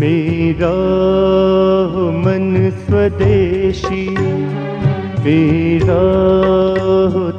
मेरा मन स्वदेशी मेरा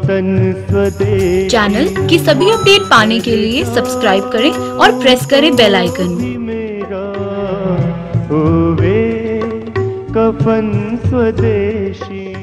तन स्वदेशी। चैनल की सभी अपडेट पाने के लिए सब्सक्राइब करें और प्रेस करें बेल आइकन मेरा होवे कफन स्वदेशी।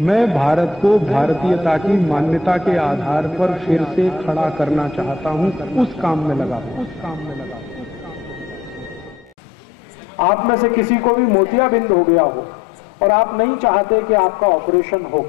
मैं भारत को भारतीयता की मान्यता के आधार पर फिर से खड़ा करना चाहता हूँ। उस काम में लगा उस काम में लगा आप में से किसी को भी मोतियाबिंद हो गया हो और आप नहीं चाहते कि आपका ऑपरेशन हो,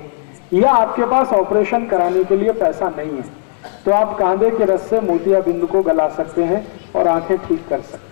या आपके पास ऑपरेशन कराने के लिए पैसा नहीं है तो आप कांधे के रस से मोतियाबिंद को गला सकते हैं और आँखें ठीक कर सकते हैं।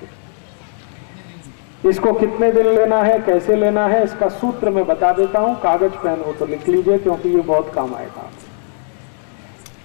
इसको कितने दिन लेना है, कैसे लेना है, इसका सूत्र मैं बता देता हूँ, कागज़, पेन हो तो लिख लीजिए, क्योंकि ये बहुत काम आएगा।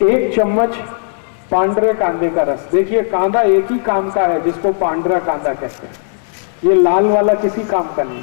एक चम्मच पांडरे कांदे का रस। देखिए, कांदा एक ही काम का है, जिसको पांडरा कांदा कहते हैं। ये लाल वाला किसी काम का नहीं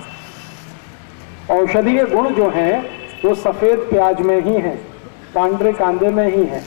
औषधीय गुण जो है, वो सफ़ेद प्याज में ही है, पांडरे कांदे में ही है।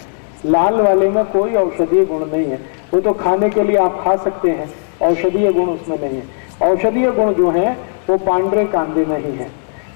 लाल वाले में कोई औषधीय गुण नहीं है। वो तो खाने के लिए आप खा सकते हैं, औषधीय गुण उसमें नहीं है। औषधीय गुण जो है, वो पांडरे कांदे में ही है।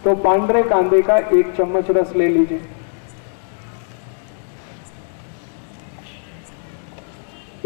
तो पांडरे कांदे का एक चम्मच रस ले लीजिए।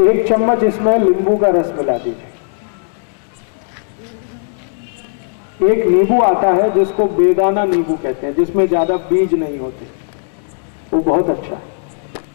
एक चम्मच इसमें नींबू का रस मिला दीजिए। एक नींबू आता है, जिसको बेदाना नींबू कहते हैं, जिसमें ज़्यादा बीज नहीं होते। वो बहुत अच्छा है।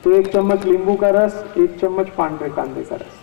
तो एक चम्मच नींबू का रस, एक चम्मच पांडरे कांदे का रस।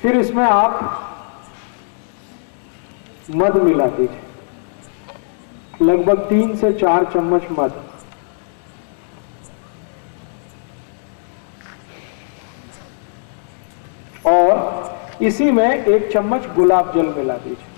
फिर इसमें आप मध मिला दीजिए लगभग तीन से चार चम्मच मध। और इसी में एक चम्मच गुलाब जल मिला दीजिए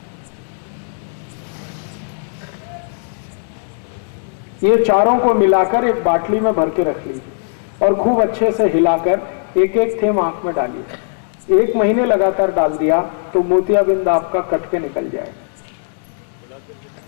ये चारों को मिलाकर एक बाटली में भर के रख लीजिए और खूब अच्छे से हिलाकर एक एक थेम आँख में डालिए एक महीने लगातार डाल दिया तो मोतियाबिंद आपका कट के निकल जाएगा।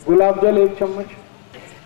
गुलाब जल एक चम्मच।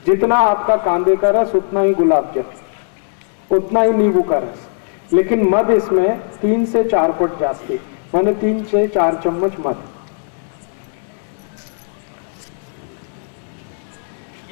जितना आपका कांदे का रस, उतना ही गुलाब जल। उतना ही नींबू का रस। लेकिन मध इसमें तीन से चार फुट जाती माने तीन से चार चम्मच मध।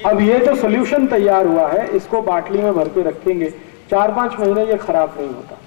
अब ये जो सोल्यूशन तैयार हुआ है, इसको बाटली में भर के रखेंगे। चार पाँच महीने ये खराब नहीं होता।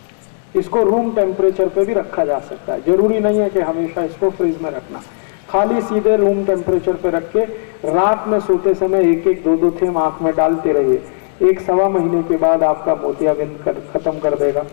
इसको रूम टेम्परेचर पे भी रखा जा सकता है। ज़रूरी नहीं है कि हमेशा इसको फ्रिज में रखना। खाली सीधे रूम टेम्परेचर पे रख के रात में सोते समय एक एक दो दो थेम आँख में डालते रहिए। एक सवा महीने के बाद आपका मोतियाबिंद कर, खत्म कर देगा।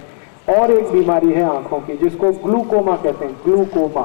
और एक बीमारी है आँखों की जिसको ग्लूकोमा कहते हैं ग्लूकोमा।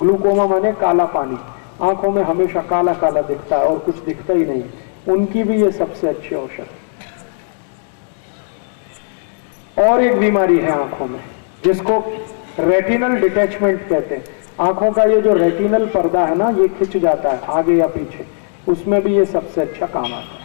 ग्लूकोमा माने काला पानी। आँखों में हमेशा काला काला दिखता है और कुछ दिखता ही नहीं। उनकी भी ये सबसे अच्छी औषध। और एक बीमारी है आँखों में जिसको रेटिनल डिटैचमेंट कहते हैं। आँखों का ये जो रेटिनल पर्दा है ना, ये खिंच जाता है, आगे या पीछे। उसमें भी ये सबसे अच्छा काम आता है।